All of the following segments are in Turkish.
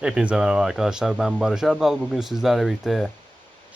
Hepinize merhaba arkadaşlar. Ben Barış Erdal. Bugün sizlerle birlikte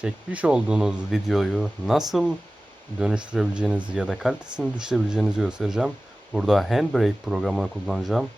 çekmiş olduğunuz videoyu nasıl dönüştürebileceğinizi ya da kalitesini düşürebileceğinizi göstereceğim. Burada Handbrake programını kullanacağım.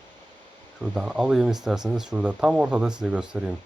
Şuradan alayım isterseniz. Şurada tam ortada size göstereyim.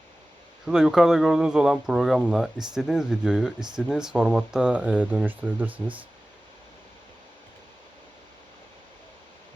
Şurada yukarıda gördüğünüz olan programla istediğiniz videoyu istediğiniz formatta e, dönüştürebilirsiniz.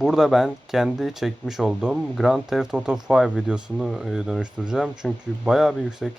Burada ben kendi çekmiş olduğum Grand Theft Auto 5 videosunu e, dönüştüreceğim. Çünkü bayağı bir yüksek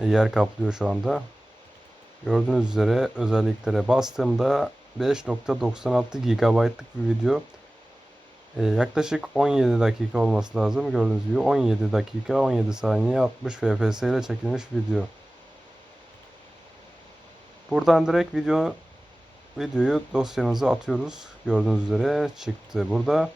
e, yer kaplıyor şu anda. Gördüğünüz üzere özelliklere bastığımda 5.96 GB'lık bir video. E, yaklaşık 17 dakika olması lazım. Gördüğünüz gibi 17 dakika 17 saniye 60 FPS ile çekilmiş video. Buradan direkt video videoyu dosyanıza atıyoruz. Gördüğünüz üzere çıktı burada.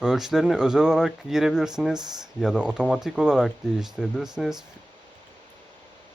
Ölçülerini özel olarak girebilirsiniz ya da otomatik olarak değiştirebilirsiniz.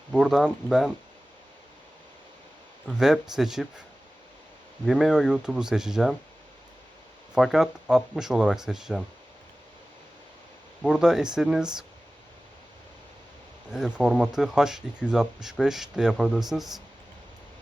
Buradan ben web seçip Vimeo YouTube'u seçeceğim. Fakat 60 olarak seçeceğim. Burada istediğiniz e, formatı H265 de yapabilirsiniz.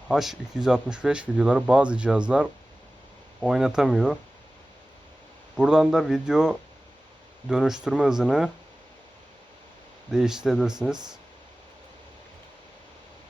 H265 videoları bazı cihazlar oynatamıyor. Buradan da video dönüştürme hızını değiştirebilirsiniz.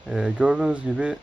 Ee, gördüğünüz gibi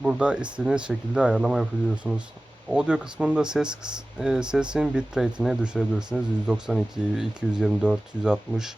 burada istediğiniz şekilde ayarlama yapabiliyorsunuz. Audio kısmında ses e, sesin bitrate'ini düşürebilirsiniz. 192, 224, 160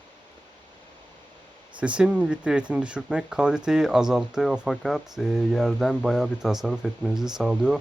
Sesin bitrate'ini düşürtmek kaliteyi azaltıyor fakat e, yerden bayağı bir tasarruf etmenizi sağlıyor.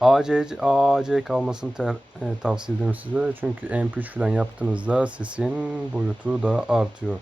AC, AAC kalmasını ter, e, tavsiye ederim size. Çünkü MP3 falan yaptığınızda sesin boyutu da artıyor.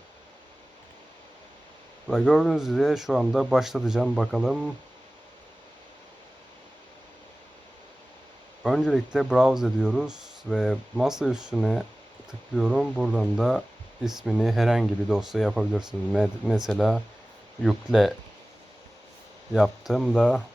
Burada gördüğünüz üzere şu anda başlatacağım bakalım. Öncelikle browse ediyoruz ve masa üstüne tıklıyorum. Buradan da ismini herhangi bir dosya yapabilirsiniz. Me- Mesela yükle yaptığımda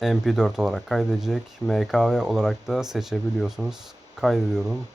MP4 olarak kaydedecek. MKV olarak da seçebiliyorsunuz. Kaydediyorum.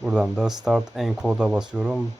Buradan da Start Encode'a basıyorum.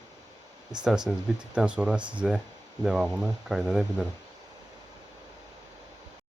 İsterseniz bittikten sonra size devamını kaydedebilirim.